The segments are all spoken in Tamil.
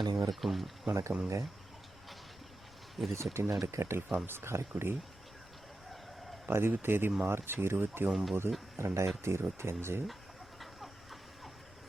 அனைவருக்கும் வணக்கமுங்க. இது செட்டிநாடு கேட்டில் ஃபார்ம்ஸ் காரைக்குடி. பதிவு தேதி மார்ச் இருபத்தி ஒம்பது ரெண்டாயிரத்தி இருபத்தி அஞ்சு.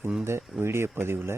இந்த வீடியோ பதிவில்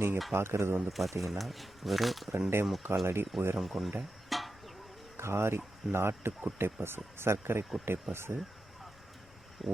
நீங்கள் பார்க்குறது வந்து பார்த்தீங்கன்னா வெறும் ரெண்டே முக்கால் அடி உயரம் கொண்ட காரி நாட்டு குட்டை பசு சர்க்கரை குட்டை பசு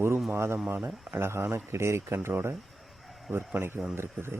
ஒரு மாதமான அழகான கிடேரி கன்றோட விற்பனைக்கு வந்திருக்குது.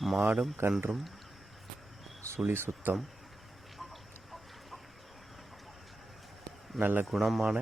மாடும் கன்றும் சுழி சுத்தம். நல்ல குணமான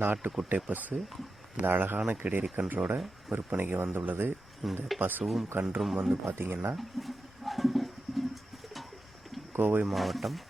நாட்டுக்குட்டை பசு. இந்த அழகான கிடேரி கன்றோட விற்பனைக்கு வந்துள்ளது. இந்த பசுவும் கன்றும் வந்து பார்த்திங்கன்னா கோவை மாவட்டம்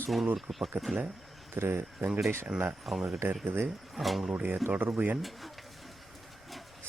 சூலூருக்கு பக்கத்தில் திரு வெங்கடேஷ் அண்ணா அவங்கக்கிட்ட இருக்குது. அவங்களுடைய தொடர்பு எண்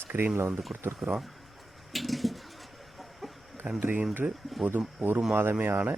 ஸ்க்ரீனில் வந்து கொடுத்துருக்குறோம். கன்று இன்று ஒரு ஒரு மாதமே ஆன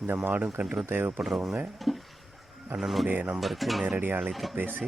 இந்த மாடும் கன்றும் தேவைப்படுறவங்க அண்ணனுடைய நம்பருக்கு நேரடியாக அழைத்து பேசி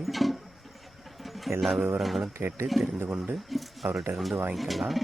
எல்லா விவரங்களும் கேட்டு தெரிந்து கொண்டு அவர்கிட்ட இருந்து வாங்கிக்கலாம்.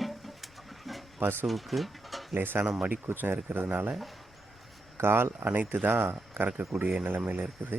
பசுவுக்கு லேசான மடிக்கூச்சம் இருக்கிறதுனால கால் அனைத்து தான் கறக்கக்கூடிய நிலைமையில் இருக்குது.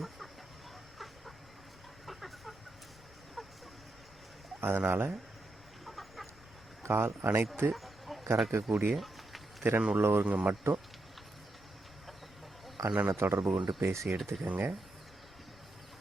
அதனால் கால் அனைத்து கறக்கக்கூடிய திறன் உள்ளவங்க மட்டும் அண்ணனை தொடர்பு கொண்டு பேசி எடுத்துக்கோங்க.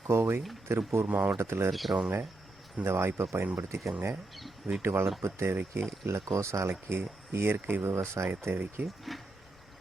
கோவை திருப்பூர் மாவட்டத்தில் இருக்கிறவங்க இந்த வாய்ப்பை பயன்படுத்திக்கோங்க. வீட்டு வளர்ப்பு தேவைக்கு இல்லை கோசாலைக்கு இயற்கை விவசாய தேவைக்கு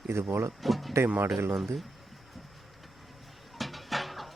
இதுபோல் குட்டை மாடுகள் வந்து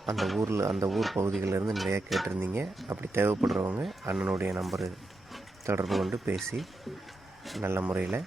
அந்த ஊரில் அந்த ஊர் பகுதிகளிலேருந்து நிறையா கேட்டிருந்தீங்க. அப்படி தேவைப்படுறவங்க அண்ணனுடைய நம்பரு தொடர்பு கொண்டு பேசி நல்ல முறையில்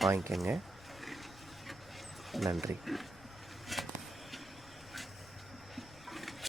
வாங்கிக்கோங்க. நன்றி.